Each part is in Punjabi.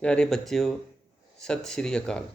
ਪਿਆਰੇ ਬੱਚਿਓ, ਸਤਿ ਸ਼੍ਰੀ ਅਕਾਲ।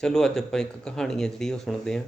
ਚਲੋ ਅੱਜ ਆਪਾਂ ਇੱਕ ਕਹਾਣੀ ਹੈ ਜਿਹੜੀ ਉਹ ਸੁਣਦੇ ਹਾਂ।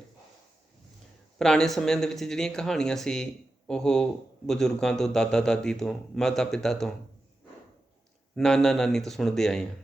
ਪੁਰਾਣੇ ਸਮਿਆਂ ਦੇ ਵਿੱਚ ਜਿਹੜੀਆਂ ਕਹਾਣੀਆਂ ਸੀ, ਉਹ ਬਜ਼ੁਰਗਾਂ ਤੋਂ, ਦਾਦਾ ਦਾਦੀ ਤੋਂ, ਮਾਤਾ ਪਿਤਾ ਤੋਂ, ਨਾਨਾ ਨਾਨੀ ਤੋਂ ਸੁਣਦੇ ਆਏ ਹਾਂ।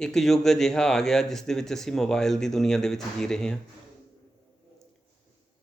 ਇੱਕ ਯੁੱਗ ਅਜਿਹਾ ਆ ਗਿਆ, ਜਿਸ ਦੇ ਵਿੱਚ ਅਸੀਂ ਮੋਬਾਈਲ ਦੀ ਦੁਨੀਆ ਦੇ ਵਿੱਚ ਜੀ ਰਹੇ ਹਾਂ।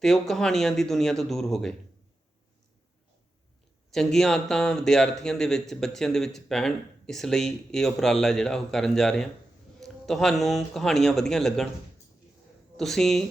ਤੇ ਉਹ ਕਹਾਣੀਆਂ ਦੀ ਦੁਨੀਆ ਤੋਂ ਦੂਰ ਹੋ ਗਏ। ਚੰਗੀਆਂ ਆਦਤਾਂ ਵਿਦਿਆਰਥੀਆਂ ਦੇ ਵਿੱਚ, ਬੱਚਿਆਂ ਦੇ ਵਿੱਚ ਪੈਣ, ਇਸ ਲਈ ਇਹ ਉਪਰਾਲਾ ਜਿਹੜਾ ਉਹ ਕਰਨ ਜਾ ਰਹੇ ਹਾਂ। ਤੁਹਾਨੂੰ ਕਹਾਣੀਆਂ ਵਧੀਆ ਲੱਗਣ। ਤੁਸੀਂ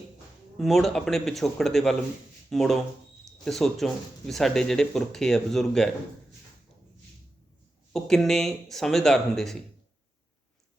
ਮੁੜ ਆਪਣੇ ਪਿਛੋਕੜ ਦੇ ਵੱਲ ਮੁੜੋ ਤੇ ਸੋਚੋ ਵੀ ਸਾਡੇ ਜਿਹੜੇ ਪੁਰਖੇ ਆ, ਬਜ਼ੁਰਗ ਹੈ ਉਹ ਕਿੰਨੇ ਸਮਝਦਾਰ ਹੁੰਦੇ ਸੀ।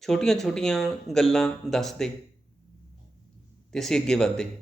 ਛੋਟੀਆਂ ਛੋਟੀਆਂ ਗੱਲਾਂ ਦੱਸਦੇ ਤੇ ਅਸੀਂ ਅੱਗੇ ਵਧਦੇ।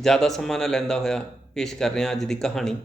ਜ਼ਿਆਦਾ ਸਮਾਂ ਨਾ ਲੈਂਦਾ ਹੋਇਆ, ਪੇਸ਼ ਕਰ ਰਹੇ ਹਾਂ ਅੱਜ ਦੀ ਕਹਾਣੀ।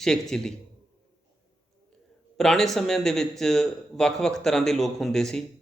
ਸ਼ੇਖ ਚਿੱਲੀ ਪੁਰਾਣੇ ਸਮਿਆਂ ਦੇ ਵਿੱਚ ਵੱਖ-ਵੱਖ ਤਰ੍ਹਾਂ ਦੇ ਲੋਕ ਹੁੰਦੇ ਸੀ।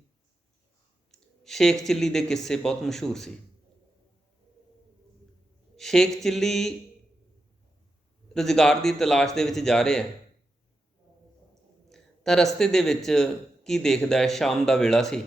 ਸ਼ੇਖ ਚਿੱਲੀ ਦੇ ਕਿੱਸੇ ਬਹੁਤ ਮਸ਼ਹੂਰ ਸੀ। ਸ਼ੇਖ ਚਿੱਲੀ ਰੁਜ਼ਗਾਰ ਦੀ ਤਲਾਸ਼ ਦੇ ਵਿੱਚ ਜਾ ਰਿਹਾ ਹੈ। ਤਾਂ ਰਸਤੇ ਦੇ ਵਿੱਚ ਕੀ ਦੇਖਦਾ ਹੈ? ਸ਼ਾਮ ਦਾ ਵੇਲਾ ਸੀ।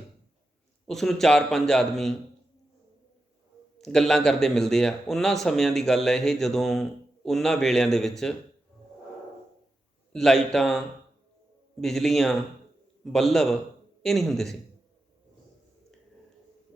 ਉਸ ਨੂੰ ਚਾਰ ਪੰਜ ਆਦਮੀ ਗੱਲਾਂ ਕਰਦੇ ਮਿਲਦੇ ਆ। ਉਹਨਾਂ ਸਮਿਆਂ ਦੀ ਗੱਲ ਹੈ ਇਹ ਜਦੋਂ ਉਹਨਾਂ ਵੇਲਿਆਂ ਦੇ ਵਿੱਚ ਲਾਈਟਾਂ, ਬਿਜਲੀਆਂ, ਬੱਲਬ ਇਹ ਨਹੀਂ ਹੁੰਦੇ ਸੀ।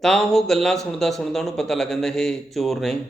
ਤਾਂ ਉਹ ਗੱਲਾਂ ਸੁਣਦਾ ਸੁਣਦਾ ਉਹਨੂੰ ਪਤਾ ਲੱਗ ਜਾਂਦਾ, ਇਹ ਚੋਰ ਨੇ।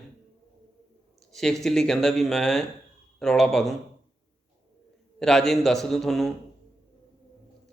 ਸ਼ੇਖ ਚਿੱਲੀ ਕਹਿੰਦਾ ਵੀ ਮੈਂ ਰੌਲਾ ਪਾ ਦੂੰ। ਰਾਜੇ ਨੂੰ ਦੱਸ ਦੂੰ ਤੁਹਾਨੂੰ,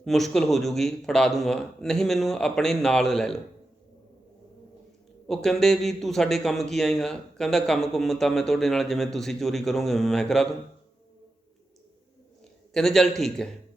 ਮੁਸ਼ਕਲ ਹੋ ਜੂਗੀ, ਫੜਾ ਦੂੰਗਾ। ਨਹੀਂ, ਮੈਨੂੰ ਆਪਣੇ ਨਾਲ ਲੈ ਲਓ। ਉਹ ਕਹਿੰਦੇ ਵੀ ਤੂੰ ਸਾਡੇ ਕੰਮ ਕੀ ਆਏਗਾ? ਕਹਿੰਦਾ ਕੰਮ ਕੁੰਮ ਤਾਂ ਮੈਂ ਤੁਹਾਡੇ ਨਾਲ, ਜਿਵੇਂ ਤੁਸੀਂ ਚੋਰੀ ਕਰੋਗੇ ਮੈਂ ਕਰਾ ਦੂੰ। ਕਹਿੰਦੇ ਚੱਲ ਠੀਕ ਹੈ।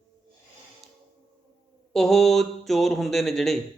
ਉਹ ਚੋਰ ਹੁੰਦੇ ਨੇ ਜਿਹੜੇ,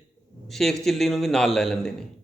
ਸ਼ੇਖ ਚਿੱਲੀ ਨੂੰ ਵੀ ਨਾਲ ਲੈ ਲੈਂਦੇ ਨੇ।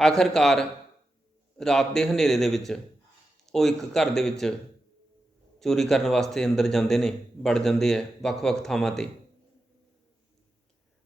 ਆਖਰਕਾਰ ਰਾਤ ਦੇ ਹਨੇਰੇ ਦੇ ਵਿੱਚ ਉਹ ਇੱਕ ਘਰ ਦੇ ਵਿੱਚ ਚੋਰੀ ਕਰਨ ਵਾਸਤੇ ਅੰਦਰ ਜਾਂਦੇ ਨੇ, ਵੜ ਜਾਂਦੇ ਆ ਵੱਖ-ਵੱਖ ਥਾਵਾਂ ਤੇ।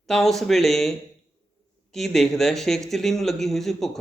ਤਾਂ ਉਸ ਵੇਲੇ ਕੀ ਦੇਖਦਾ ਹੈ? ਸ਼ੇਖ ਚਿੱਲੀ ਨੂੰ ਲੱਗੀ ਹੋਈ ਸੀ ਭੁੱਖ।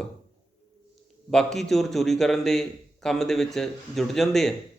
ਬਾਕੀ ਚੋਰ ਚੋਰੀ ਕਰਨ ਦੇ ਕੰਮ ਦੇ ਵਿੱਚ ਜੁਟ ਜਾਂਦੇ ਆ।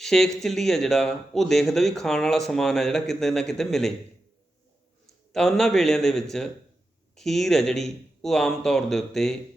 ਸ਼ੇਖ ਚਿੱਲੀ ਹੈ ਜਿਹੜਾ, ਉਹ ਦੇਖਦਾ ਵੀ ਖਾਣ ਵਾਲਾ ਸਮਾਨ ਹੈ ਜਿਹੜਾ ਕਿਤੇ ਨਾ ਕਿਤੇ ਮਿਲੇ। ਤਾਂ ਉਹਨਾਂ ਵੇਲਿਆਂ ਦੇ ਵਿੱਚ ਖੀਰ ਹੈ ਜਿਹੜੀ, ਉਹ ਆਮ ਤੌਰ ਦੇ ਉੱਤੇ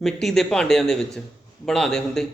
ਮਿੱਟੀ ਦੇ ਭਾਂਡਿਆਂ ਦੇ ਵਿੱਚ ਬਣਾਉਂਦੇ ਹੁੰਦੇ।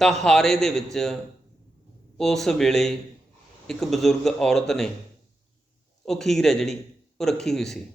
ਤਾਂ ਹਾਰੇ ਦੇ ਵਿੱਚ ਉਸ ਵੇਲੇ ਇੱਕ ਬਜ਼ੁਰਗ ਔਰਤ ਨੇ, ਉਹ ਖੀਰ ਹੈ ਜਿਹੜੀ, ਉਹ ਰੱਖੀ ਹੋਈ ਸੀ।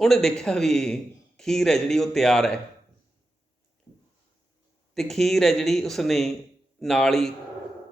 ਉਹਨੇ ਦੇਖਿਆ ਵੀ ਖੀਰ ਹੈ ਜਿਹੜੀ, ਉਹ ਤਿਆਰ ਹੈ। ਅਤੇ ਖੀਰ ਹੈ ਜਿਹੜੀ ਉਸਨੇ ਨਾਲ ਹੀ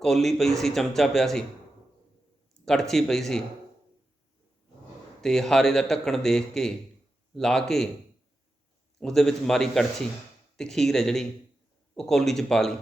ਕੌਲੀ ਪਈ ਸੀ, ਚਮਚਾ ਪਿਆ ਸੀ, ਕੜਛੀ ਪਈ ਸੀ ਅਤੇ ਹਾਰੇ ਦਾ ਢੱਕਣ ਦੇਖ ਕੇ, ਲਾ ਕੇ ਉਹਦੇ ਵਿੱਚ ਮਾਰੀ ਕੜਛੀ ਅਤੇ ਖੀਰ ਹੈ ਜਿਹੜੀ ਉਹ ਕੌਲੀ 'ਚ ਪਾ ਲਈ।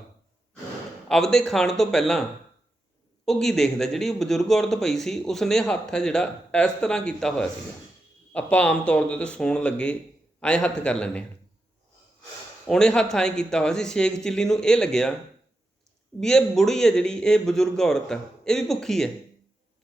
ਆਪਦੇ ਖਾਣ ਤੋਂ ਪਹਿਲਾਂ ਉਹ ਕੀ ਦੇਖਦਾ? ਜਿਹੜੀ ਉਹ ਬਜ਼ੁਰਗ ਔਰਤ ਪਈ ਸੀ, ਉਸਨੇ ਹੱਥ ਹੈ ਜਿਹੜਾ ਇਸ ਤਰ੍ਹਾਂ ਕੀਤਾ ਹੋਇਆ ਸੀਗਾ। ਆਪਾਂ ਆਮ ਤੌਰ ਦੇ ਉੱਤੇ ਸੌਣ ਲੱਗੇ ਐਂ ਹੱਥ ਕਰ ਲੈਂਦੇ ਹਾਂ। ਉਹਨੇ ਹੱਥ ਐਂ ਕੀਤਾ ਹੋਇਆ ਸੀ, ਸ਼ੇਖ ਚਿੱਲੀ ਨੂੰ ਇਹ ਲੱਗਿਆ ਵੀ ਇਹ ਬੁੜੀ ਹੈ ਜਿਹੜੀ, ਇਹ ਬਜ਼ੁਰਗ ਔਰਤ ਆ, ਇਹ ਵੀ ਭੁੱਖੀ ਹੈ,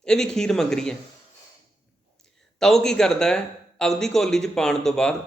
ਇਹ ਵੀ ਖੀਰ ਮੰਗ ਰਹੀ ਹੈ। ਤਾਂ ਉਹ ਕੀ ਕਰਦਾ ਹੈ? ਆਪਦੀ ਕੌਲੀ 'ਚ ਪਾਣ ਤੋਂ ਬਾਅਦ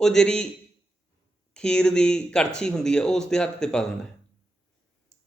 ਉਹ ਜਿਹੜੀ ਖੀਰ ਦੀ ਕੜਛੀ ਹੁੰਦੀ ਹੈ, ਉਹ ਉਸਦੇ ਹੱਥ ਤੇ ਪਾ ਦਿੰਦਾ ਹੈ।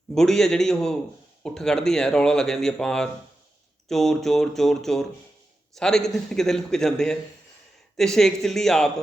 ਬੁੜੀ ਹੈ ਜਿਹੜੀ, ਉਹ ਉੱਠ ਖੜਦੀ ਹੈ, ਰੌਲਾ ਲੱਗ ਜਾਂਦੀ ਹੈ, ਪਾਰ, ਚੋਰ ਚੋਰ ਚੋਰ ਚੋਰ, ਸਾਰੇ ਕਿਤੇ ਨਾ ਕਿਤੇ ਲੁਕ ਜਾਂਦੇ ਆ ਤੇ ਸ਼ੇਖ ਚਿੱਲੀ ਆਪ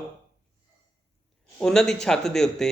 ਉਹਨਾਂ ਦੀ ਛੱਤ ਦੇ ਉੱਤੇ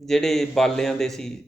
ਜਿਹੜੇ ਬਾਲਿਆਂ ਦੇ ਸੀ,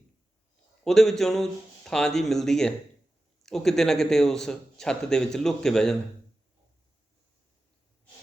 ਉਹਦੇ ਵਿੱਚ ਉਹਨੂੰ ਥਾਂ ਜਿਹੀ ਮਿਲਦੀ ਹੈ, ਉਹ ਕਿਤੇ ਨਾ ਕਿਤੇ ਉਸ ਛੱਤ ਦੇ ਵਿੱਚ ਲੁੱਕ ਕੇ ਬਹਿ ਜਾਂਦਾ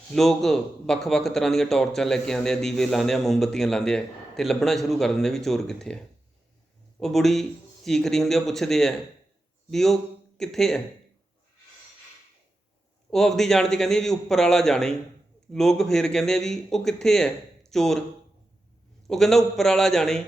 ਲੋਕ ਵੱਖ-ਵੱਖ ਤਰ੍ਹਾਂ ਦੀਆਂ ਟਾਰਚਾਂ ਲੈ ਕੇ ਆਉਂਦੇ ਆ, ਦੀਵੇ ਲਾਉਂਦੇ ਆ, ਮੋਮਬੱਤੀਆਂ ਲਾਉਂਦੇ ਆ ਤੇ ਲੱਭਣਾ ਸ਼ੁਰੂ ਕਰ ਦਿੰਦੇ ਵੀ ਚੋਰ ਕਿੱਥੇ ਹੈ ਉਹ ਬੁੜੀ ਚੀਖ ਰਹੀ ਹੁੰਦੀ ਆ ਪੁੱਛਦੇ ਆ ਵੀ ਉਹ ਕਿੱਥੇ ਹੈ ਉਹ ਆਪਦੀ ਜਾਣ 'ਚ ਕਹਿੰਦੀ ਵੀ ਉੱਪਰ ਵਾਲਾ ਜਾਣੇ ਲੋਕ ਫੇਰ ਕਹਿੰਦੇ ਆ ਵੀ ਉਹ ਕਿੱਥੇ ਹੈ ਚੋਰ। ਉਹ ਕਹਿੰਦਾ ਉੱਪਰ ਵਾਲਾ ਜਾਣੇ।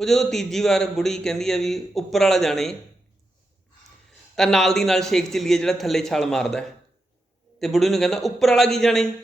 ਉਹ ਜਦੋਂ ਤੀਜੀ ਵਾਰ ਬੁੜੀ ਕਹਿੰਦੀ ਆ ਵੀ ਉੱਪਰ ਵਾਲਾ ਜਾਣੇ, ਤਾਂ ਨਾਲ ਦੀ ਨਾਲ ਸ਼ੇਖ ਚਿੱਲੀਏ ਜਿਹੜਾ ਥੱਲੇ ਛਾਲ ਮਾਰਦਾ ਹੈ। ਤੇ ਬੁੜੀ ਨੂੰ ਕਹਿੰਦਾ ਉੱਪਰ ਵਾਲਾ ਕੀ ਜਾਣੇ?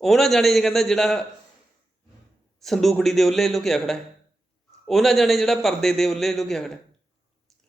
ਉਹ ਨਾ ਜਾਣੇ ਜੇ ਕਹਿੰਦਾ ਜਿਹੜਾ ਸੰਦੂਖੜੀ ਦੇ ਉੱਲੇ ਲੁਕਿਆ ਖੜਾ ਹੈ। ਉਹ ਨਾ ਜਾਣੇ ਜਿਹੜਾ ਪਰਦੇ ਦੇ ਉੱਲੇ ਲੁਕਿਆ ਖੜਾ ਹੈ।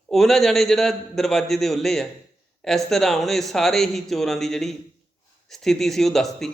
ਉਹ ਨਾ ਜਾਣੇ ਜਿਹੜਾ ਦਰਵਾਜ਼ੇ ਦੇ ਉੱਲੇ ਹੈ। ਇਸ ਤਰ੍ਹਾਂ ਉਹਨੇ ਸਾਰੇ ਹੀ ਚੋਰਾਂ ਦੀ ਜਿਹੜੀ ਸਥਿਤੀ ਸੀ ਉਹ ਦੱਸਤੀ।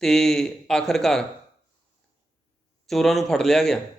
ਤੇ ਆਖਰਕਾਰ ਚੋਰਾਂ ਨੂੰ ਫੜ ਲਿਆ ਗਿਆ।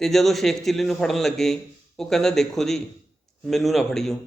ਤੇ ਜਦੋਂ ਸ਼ੇਖ ਚਿੱਲੀ ਨੂੰ ਫੜਨ ਲੱਗੇ, ਉਹ ਕਹਿੰਦਾ, ਦੇਖੋ ਜੀ, ਮੈਨੂੰ ਨਾ ਫੜਿਓ।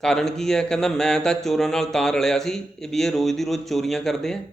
ਕਾਰਨ ਕੀ ਹੈ? ਕਹਿੰਦਾ, ਮੈਂ ਤਾਂ ਚੋਰਾਂ ਨਾਲ ਤਾਂ ਰਲਿਆ ਸੀ, ਇਹ ਵੀ ਇਹ ਰੋਜ਼ ਦੀ ਰੋਜ਼ ਚੋਰੀਆਂ ਕਰਦੇ ਆ।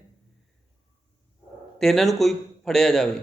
ਤੇ ਇਹਨਾਂ ਨੂੰ ਕੋਈ ਫੜਿਆ ਜਾਵੇ।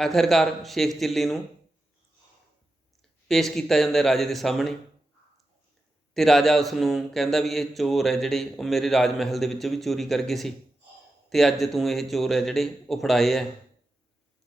ਆਖਰਕਾਰ ਸ਼ੇਖ ਚਿੱਲੀ ਨੂੰ ਪੇਸ਼ ਕੀਤਾ ਜਾਂਦਾ ਹੈ ਰਾਜੇ ਦੇ ਸਾਹਮਣੇ। ਤੇ ਰਾਜਾ ਉਸ ਨੂੰ ਕਹਿੰਦਾ ਵੀ, ਇਹ ਚੋਰ ਹੈ ਜਿਹੜੇ ਉਹ ਮੇਰੇ ਰਾਜ ਮਹਿਲ ਦੇ ਵਿੱਚੋਂ ਵੀ ਚੋਰੀ ਕਰ ਗਏ ਸੀ। ਤੇ ਅੱਜ ਤੂੰ ਇਹ ਚੋਰ ਹੈ ਜਿਹੜੇ ਉਹ ਫੜਾਏ ਹੈ।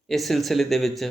ਇਸ ਸਿਲਸਿਲੇ ਦੇ ਵਿੱਚ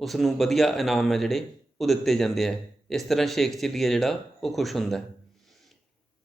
ਉਸ ਨੂੰ ਵਧੀਆ ਇਨਾਮ ਹੈ ਜਿਹੜੇ ਉਹ ਦਿੱਤੇ ਜਾਂਦੇ ਆ ਇਸ ਤਰ੍ਹਾਂ ਸ਼ੇਖ ਚਿੱਲੀ ਹੈ ਜਿਹੜਾ ਉਹ ਖੁਸ਼ ਹੁੰਦਾ ਹੈ।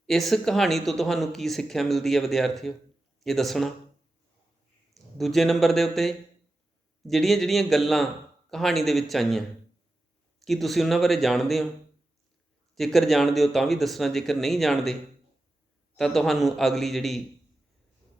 ਇਸ ਕਹਾਣੀ ਤੋਂ ਤੁਹਾਨੂੰ ਕੀ ਸਿੱਖਿਆ ਮਿਲਦੀ ਹੈ ਵਿਦਿਆਰਥੀਓ? ਇਹ ਦੱਸਣਾ। ਦੂਜੇ ਨੰਬਰ ਦੇ ਉੱਤੇ ਜਿਹੜੀਆਂ ਜਿਹੜੀਆਂ ਗੱਲਾਂ ਕਹਾਣੀ ਦੇ ਵਿੱਚ ਆਈਆਂ, ਕੀ ਤੁਸੀਂ ਉਹਨਾਂ ਬਾਰੇ ਜਾਣਦੇ ਹੋ? ਜੇਕਰ ਜਾਣਦੇ ਹੋ ਤਾਂ ਵੀ ਦੱਸਣਾ, ਜੇਕਰ ਨਹੀਂ ਜਾਣਦੇ ਤਾਂ ਤੁਹਾਨੂੰ ਅਗਲੀ ਜਿਹੜੀ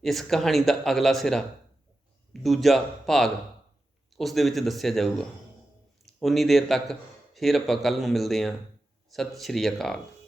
ਇਸ ਕਹਾਣੀ ਦਾ ਅਗਲਾ ਸਿਰਾ ਦੂਜਾ ਭਾਗ ਉਸ ਦੇ ਵਿੱਚ ਦੱਸਿਆ ਜਾਊਗਾ। ਉਨੀ ਦੇਰ ਤੱਕ ਫਿਰ ਆਪਾਂ ਕੱਲ ਨੂੰ ਮਿਲਦੇ ਹਾਂ। ਸਤਿ ਸ਼੍ਰੀ ਅਕਾਲ।